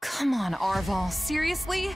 Come on, Arval, seriously?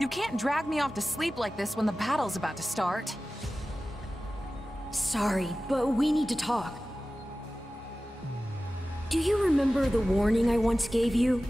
You can't drag me off to sleep like this when the battle's about to start. Sorry, but we need to talk. Do you remember the warning I once gave you?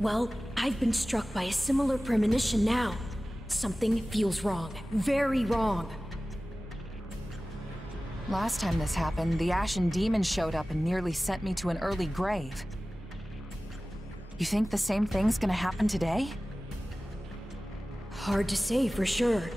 Well, I've been struck by a similar premonition now. Something feels wrong. Very wrong. Last time this happened, the Ashen Demon showed up and nearly sent me to an early grave. You think the same thing's gonna happen today? Hard to say for sure.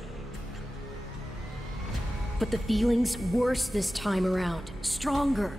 But the feeling's worse this time around. Stronger.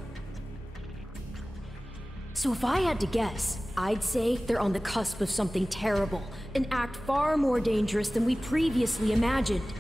So if I had to guess, I'd say they're on the cusp of something terrible. An act far more dangerous than we previously imagined.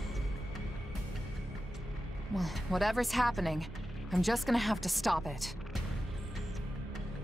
Well, whatever's happening, I'm just gonna have to stop it.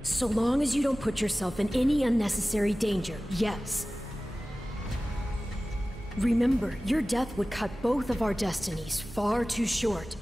So long as you don't put yourself in any unnecessary danger, yes. Remember, your death would cut both of our destinies far too short.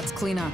Let's clean up.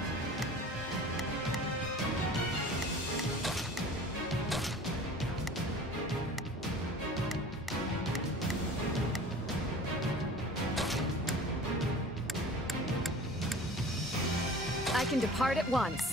I can depart at once.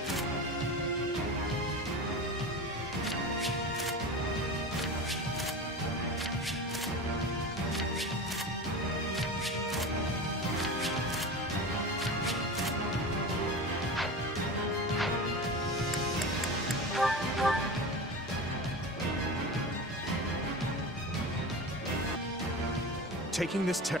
Taking this ter-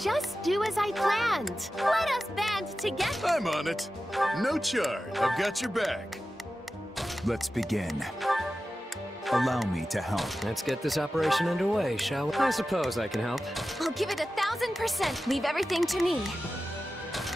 Just do as I planned. Let us band together. I'm on it. No charge. I've got your back. Let's begin. Allow me to help. Let's get this operation underway, shall we? I suppose I can help. I'll give it a thousand percent. Leave everything to me.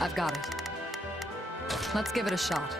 I've got it. Let's give it a shot.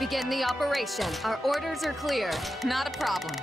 Begin the operation. Our orders are clear. Not a problem.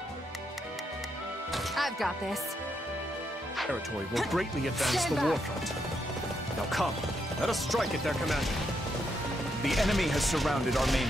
I've got this. territory will greatly advance the war front. Now come, let us strike at their commander. The enemy has surrounded our main...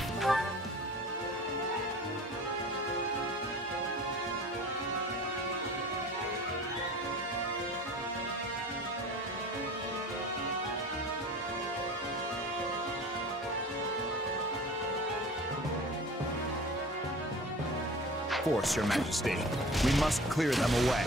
Force, your majesty. We must clear them away.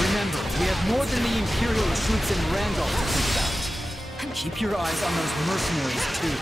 Remember, we have more than the Imperial troops in Randolph to think about. Keep your eyes on those mercenaries, too.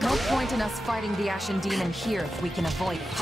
No point in us fighting the Ashen Demon here if we can avoid it.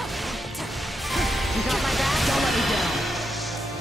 You got my back? Don't let me down.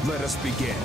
Let us begin.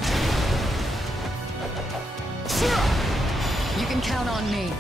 You can count on me.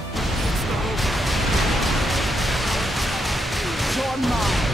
You're mine.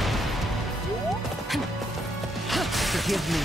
Forgive me,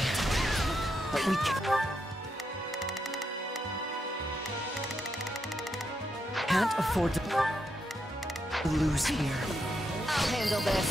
but we can't afford to lose here. I'll handle this.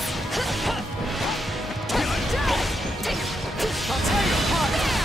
I'll tear you apart!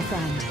Friend.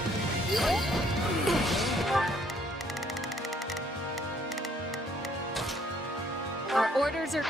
Our orders are...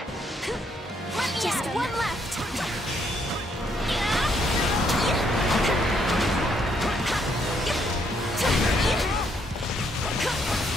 Just one left.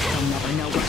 I'll never know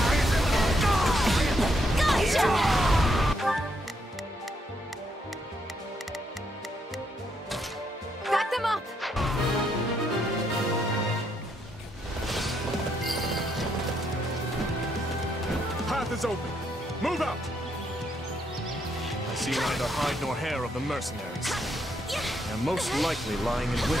likely lying in wait.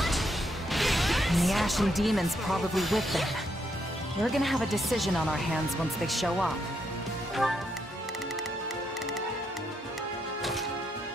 And the Ashen Demon's probably with them. We're gonna have a decision on our hands once they show up.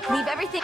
Leave everything.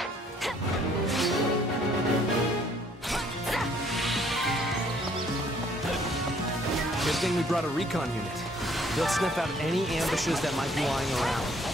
Good thing we brought a recon unit. They'll sniff out any ambushes that might be lying around.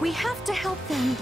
We have to help them.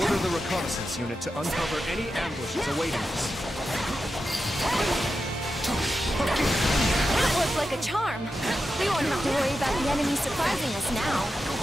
Order the reconnaissance unit to uncover any ambushes awaiting us. That was like a charm. We won't have to worry about the enemy surprising us now.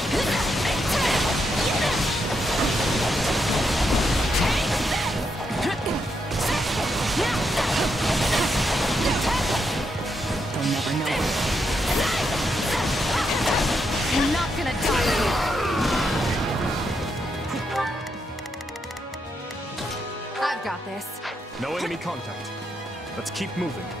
Let's keep moving.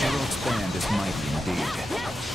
Jeralt's band is mighty indeed.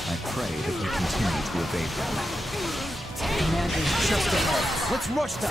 I pray that we continue to evade them. Commander's just ahead. Let's rush them.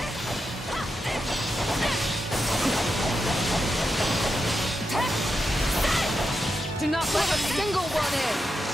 Do not let a single one in!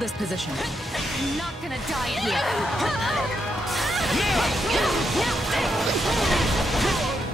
This position. I'm not gonna die in.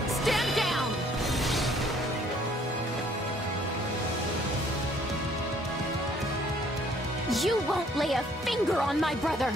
Stand down! You won't lay a finger on my brother!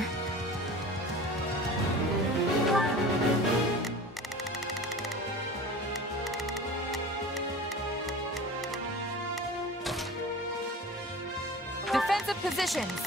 Defensive positions!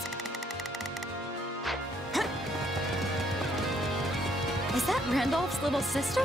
Is that Randolph's little sister?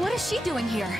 What is she doing here?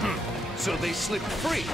Hmm. So they slipped free,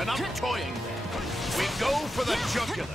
and I'm toying them. We go for the jugular.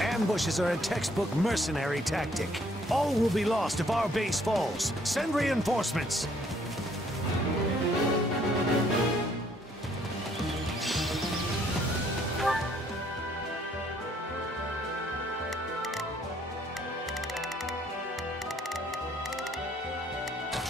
Ambushes are a textbook mercenary tactic. All will be lost if our base falls. Send reinforcements.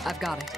I've got it.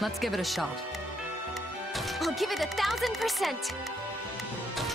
Let's give it a shot. I'll give it a thousand percent!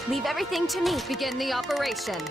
Leave everything to me. Begin the operation.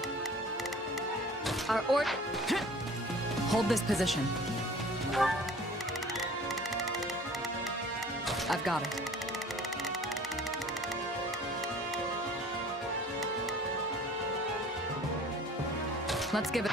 Our order... Hold this position. I've got it. Let's give it...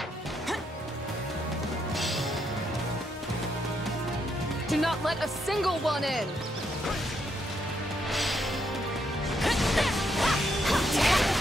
Do not let a single one in!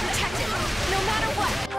Protected, no matter what!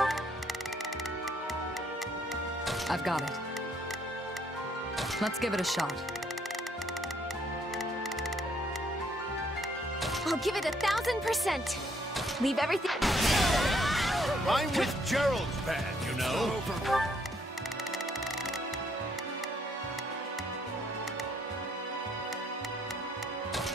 I've got it. Let's give it a shot. I'll give it a thousand percent! Leave everything... I'm with Jeralt's band, you know.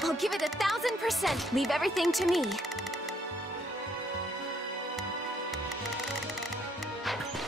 I'll give it a thousand percent! Leave everything to me.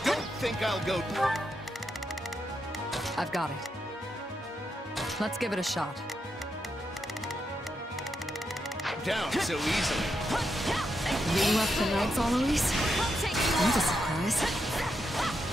Don't think I'll go I've got it. Let's give it a shot. down so easily. You left the Luis? That's a surprise.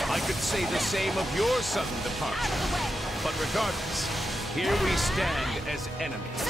I could say the same of your sudden departure. But regardless, here we stand as enemies.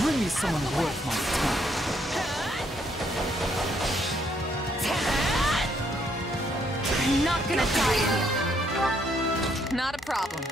Bring me someone worth my time. Not gonna die here. Not a problem.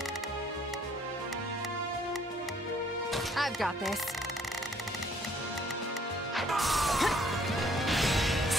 I've got this.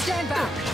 Stand back!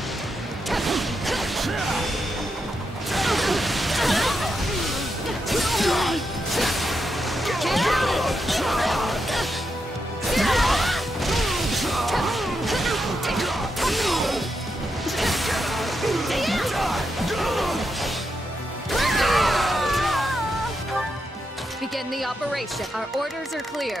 Begin the operation. Our orders are clear.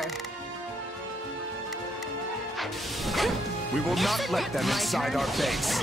We will not let them inside our base.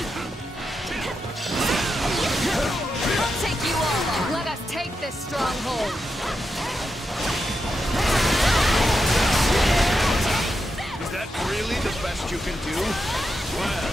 I'll take you all on. Let us take this stronghold. Is that really the best you can do? Well,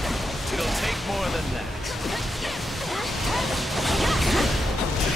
it'll take more than that.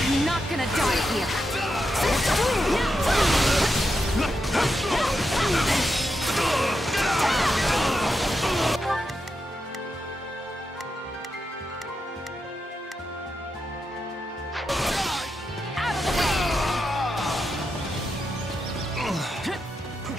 I'm not gonna die here.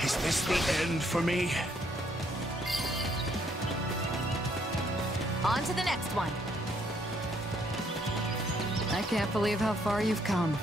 Is this the end for me? On to the next one. I can't believe how far you've come.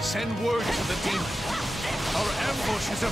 Send word to the demon. Our ambush is a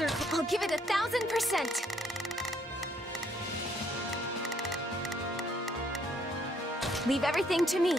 I'll give it a thousand percent. Leave everything to me.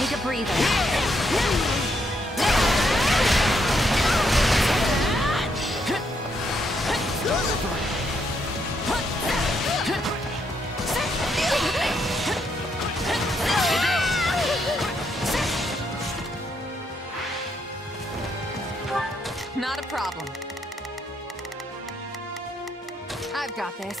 Got this.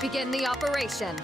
Begin the operation.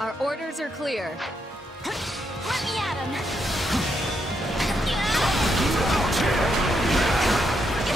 Our orders are clear. Let me at him.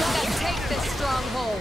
Let's take this stronghold.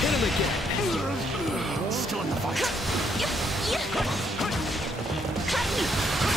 Hit him again. Still in the fight.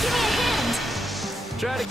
Give me a hand. Try to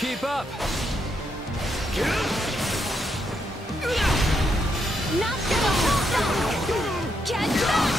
keep up. Not gonna hold back. Get back.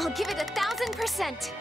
I'll give it a thousand percent.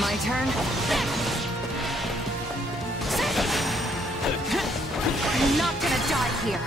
My turn? Not gonna die here.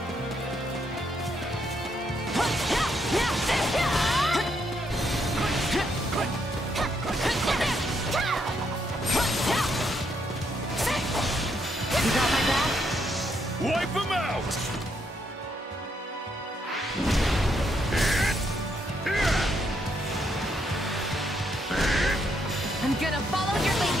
Gonna follow your lead.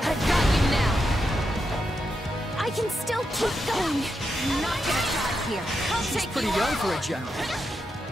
I've got you now. I can still keep going. Not gonna die here. I'll She's take pretty you young for a general.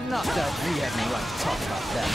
Not that we have any right to talk about that.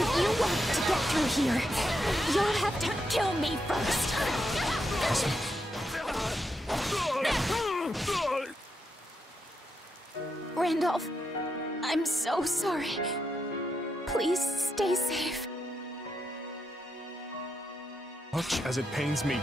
If you want to get through here, you'll have to kill me first. Randolph, I'm so sorry. Please stay safe. Much as it pains me,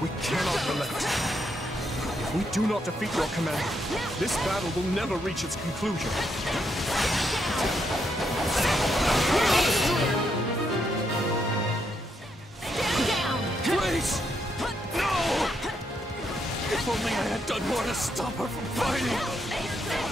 we cannot relent. If we do not defeat your commander, this battle will never reach its conclusion. Please! No! If only I had done more to stop her from fighting!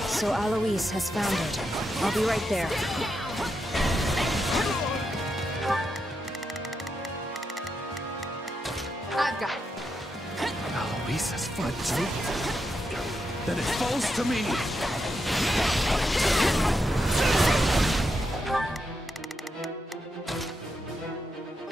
So Alois has foundered. I'll be right there. Got it. Alois has fled too? Then it falls to me!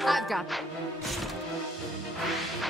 I've got it.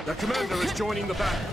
The commander is joining the battle.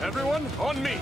Everyone, on me!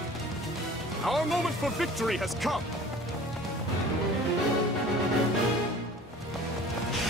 Our moment for victory has come!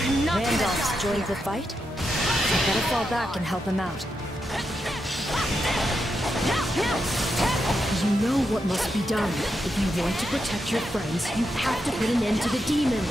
I'm not gonna Randolph's die joined here. the fight? I better fall back and help him out. You know what must be done. If you want to protect your friends, you have to put an end to the demon.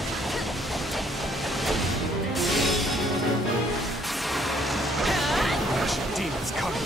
Ashen demon's coming.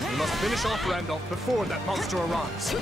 We must finish off Randolph before that monster arrives.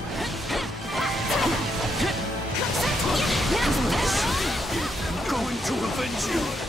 I'm going to avenge you!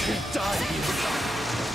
Can't die!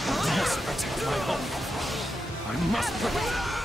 I must protect my home! I must protect...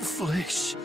Fleche,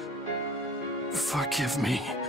forgive me.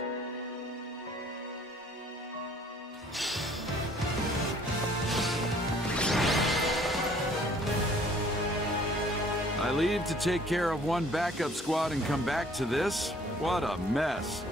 I leave to take care of one backup squad and come back to this? What a mess.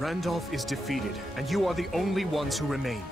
Randolph is defeated, and you are the only ones who remain.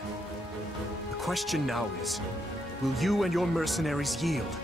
The question now is, will you and your mercenaries yield?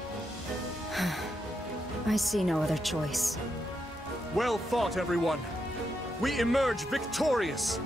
I see no other choice. Well fought, everyone! We emerge victorious!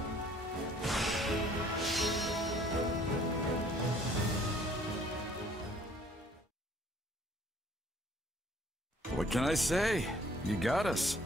Can I say? You got us.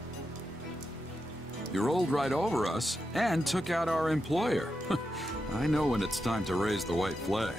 You rolled right over us and took out our employer. I know when it's time to raise the white flag.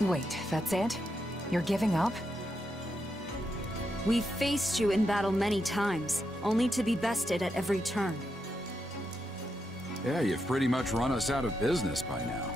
Wait, that's it? You're giving up? We've faced you in battle many times, only to be bested at every turn. Yeah, you've pretty much run us out of business by now.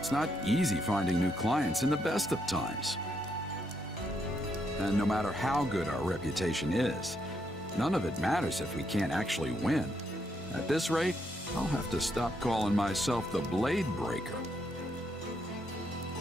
It's not easy finding new clients in the best of times. And no matter how good our reputation is, none of it matters if we can't actually win. At this rate, I'll have to stop calling myself the Blade Breaker.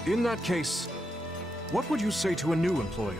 In that case, what would you say to a new employer?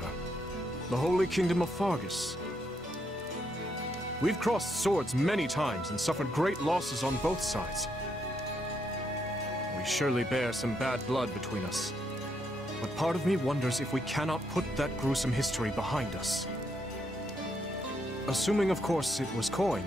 The Holy Kingdom of Faerghus. We've crossed swords many times and suffered great losses on both sides. We surely bear some bad blood between us. But part of me wonders if we cannot put that gruesome history behind us. Assuming, of course, it was coin,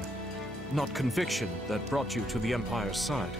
not conviction, that brought you to the Empire's side.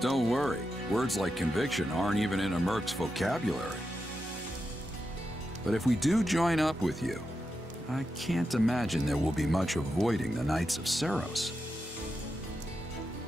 Don't worry, words like conviction aren't even in a Merc's vocabulary. But if we do join up with you, I can't imagine there will be much avoiding the Knights of Seiros.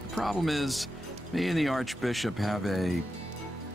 The problem is, me and the Archbishop have a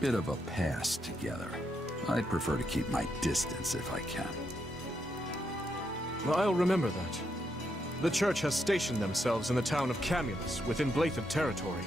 bit of a past together. I'd prefer to keep my distance if I can. I'll remember that. The Church has stationed themselves in the town of Camulus, within Blathid territory.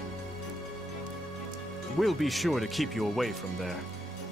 We'll be sure to keep you away from there.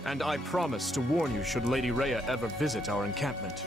And I promise to warn you should Lady Rhea ever visit our encampment.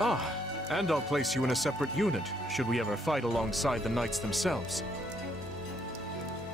Ah, and I'll place you in a separate unit, should we ever fight alongside the knights themselves.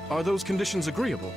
Are those conditions agreeable?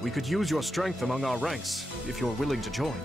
We could use your strength among our ranks, if you're willing to join.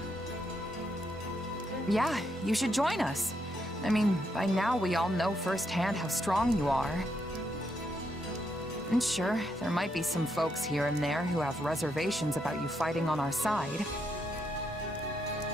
Yeah, you should join us. I mean, by now we all know firsthand how strong you are. And sure, there might be some folks here and there who have reservations about you fighting on our side.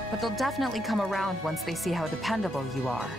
But they'll definitely come around once they see how dependable you are.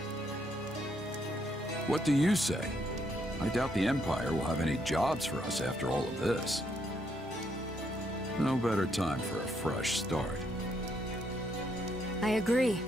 What do you say? I doubt the Empire will have any jobs for us after all of this. No better time for a fresh start. I agree.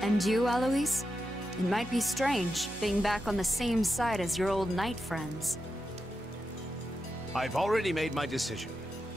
And you, Alois? It might be strange, being back on the same side as your old knight friends. I've already made my decision.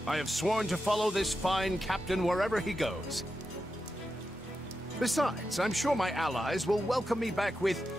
I have sworn to follow this fine captain wherever he goes. Besides, I'm sure my allies will welcome me back with...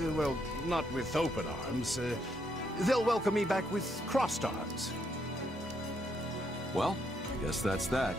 uh, well, not with open arms. Uh, they'll welcome me back with crossed arms. Well, I guess that's that.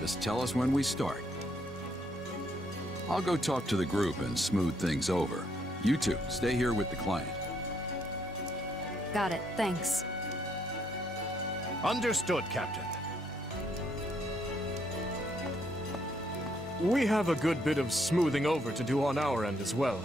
Just tell us when we start. I'll go talk to the group and smooth things over. You two, stay here with the client. Got it, thanks. Understood, Captain. We have a good bit of smoothing over to do on our end as well.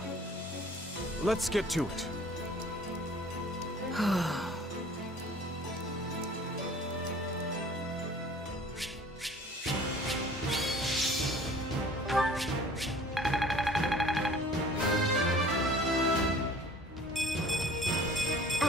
Let's get to it.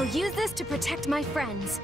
I'll use this to protect my friends.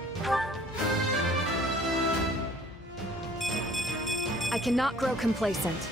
I cannot grow complacent.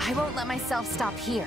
I won't let myself stop here.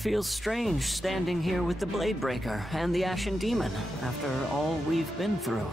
Feels strange standing here with the Bladebreaker and the Ashen Demon after all we've been through.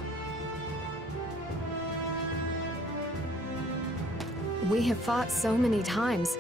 We have fought so many times.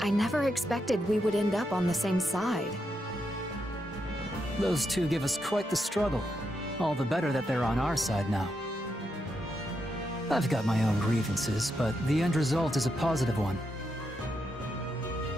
I never expected we would end up on the same side. Those two give us quite the struggle. All the better that they're on our side now. I've got my own grievances, but the end result is a positive one.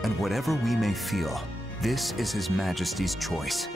And whatever we may feel, this is His Majesty's choice.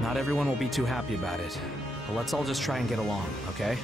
Not everyone will be too happy about it, but let's all just try and get along, okay?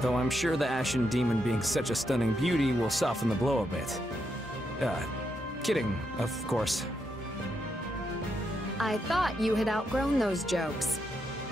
Though I'm sure the Ashen Demon being such a stunning beauty will soften the blow a bit. Uh, kidding, of course. I thought you had outgrown those jokes.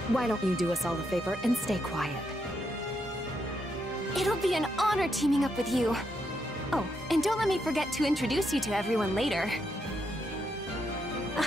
Why don't you do us all a favor and stay quiet? It'll be an honor teaming up with you. Oh, and don't let me forget to introduce you to everyone later.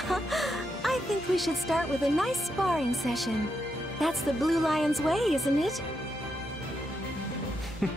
I think we should start with a nice sparring session. That's the Blue Lion's way, isn't it?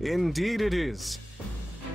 Indeed it is.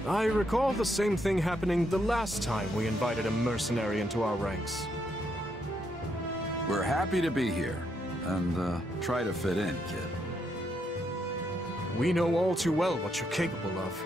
I recall the same thing happening the last time we invited a mercenary into our ranks. We're happy to be here, and uh, try to fit in, kid. We know all too well what you're capable of.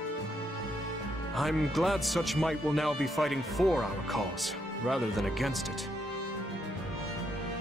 I'm glad such might will now be fighting for our cause, rather than against it.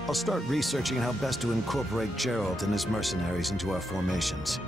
I'll start researching how best to incorporate Jeralt and his mercenaries into our formations.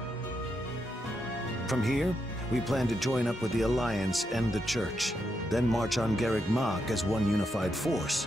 From here, we plan to join up with the Alliance and the Church, then march on Garreg Mach as one unified force.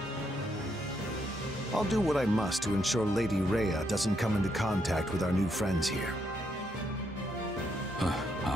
I'll do what I must to ensure Lady Rhea doesn't come into contact with our new friends here.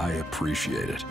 I appreciate it.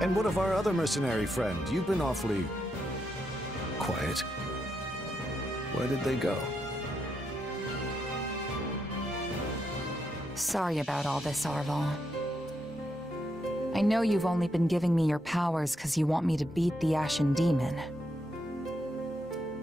And what of our other mercenary friend? You've been awfully... quiet. Where did they go? Sorry about all this, Arval. I know you've only been giving me your powers because you want me to beat the Ashen Demon.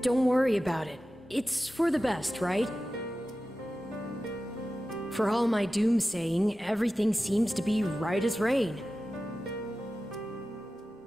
Don't worry about it. It's for the best, right? For all my doomsaying, everything seems to be right as rain.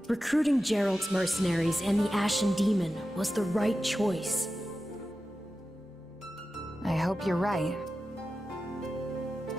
Recruiting Jeralt's mercenaries and the Ashen Demon was the right choice. I hope you're right.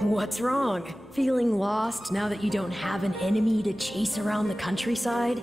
What's wrong? Feeling lost now that you don't have an enemy to chase around the countryside?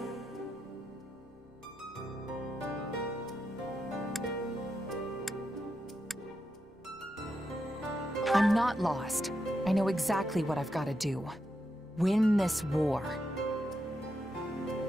Lost. I know exactly what I've got to do. Win this war.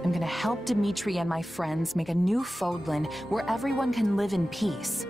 I'm gonna help Dimitri and my friends make a new Fodlan where everyone can live in peace.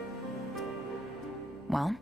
Well,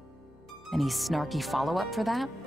any snarky follow-up for that?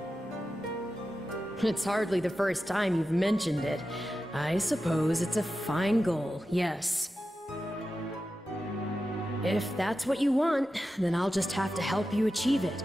It's hardly the first time you've mentioned it. I suppose it's a fine goal, yes. If that's what you want, then I'll just have to help you achieve it.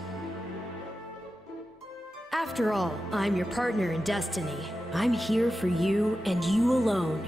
After all, I'm your partner in destiny. I'm here for you and you alone.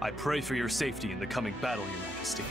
I pray for your safety in the coming battle, Your Majesty.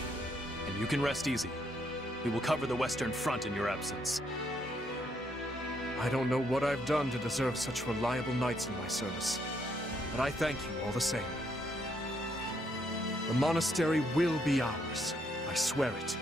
And you can rest easy. We will cover the Western Front in your absence. I don't know what I've done to deserve such reliable knights in my service, but I thank you all the same. The monastery will be ours. I swear it.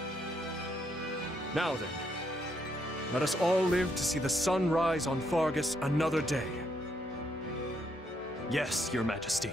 Now then, let us all live to see the sun rise on Faerghus another day. Yes, Your Majesty.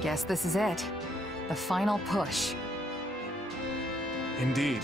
Guess this is it. The final push. Indeed.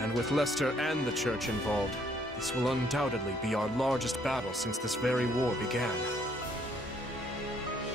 And with Leicester and the Church involved, this will undoubtedly be our largest battle since this very war began.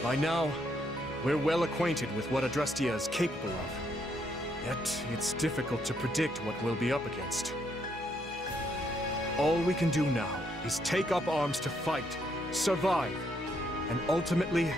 By now, we're well acquainted with what Adrestia is capable of. Yet, it's difficult to predict what we'll be up against. All we can do now is take up arms to fight, survive, and ultimately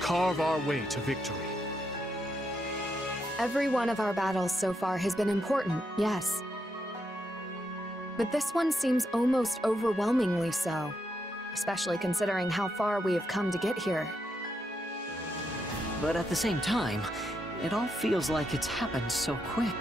carve our way to victory. Every one of our battles so far has been important, yes. But this one seems almost overwhelmingly so. Especially considering how far we have come to get here. But at the same time, it all feels like it's happened so quick.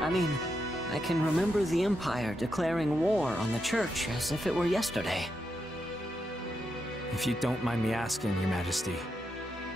I mean, I can remember the Empire declaring war on the Church as if it were yesterday. If you don't mind me asking, Your Majesty,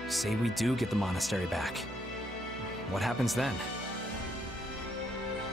say we do get the monastery back. What happens then?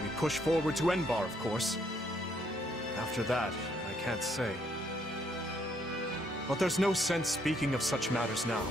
We push forward to Enbarr, of course. After that, I can't say. But there's no sense speaking of such matters now.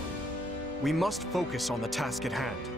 We must focus on the task at hand.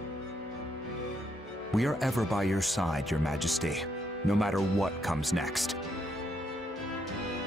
We are ever by your side, Your Majesty, no matter what comes next.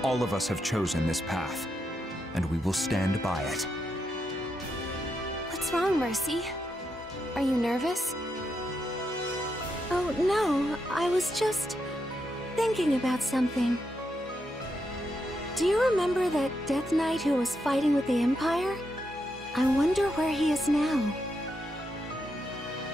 All of us have chosen this path, and we will stand by it. What's wrong, Mercie? Are you nervous? Oh, no. I was just thinking about something. Do you remember that Death Knight who was fighting with the Empire? I wonder where he is now.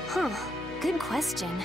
Huh. Good question.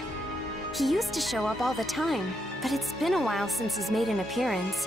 He used to show up all the time, but it's been a while since he's made an appearance.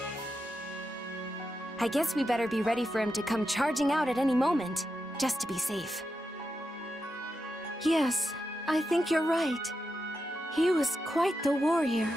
I guess we better be ready for him to come charging out at any moment, just to be safe. Yes, I think you're right. He was quite the warrior.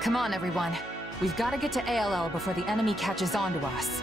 Come on, everyone. We've got to get to ALL before the enemy catches on to us.